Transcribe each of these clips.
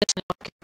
business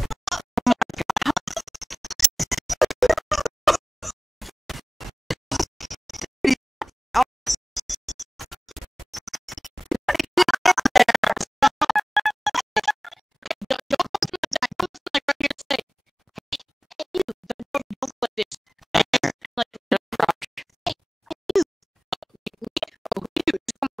Deus, como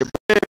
your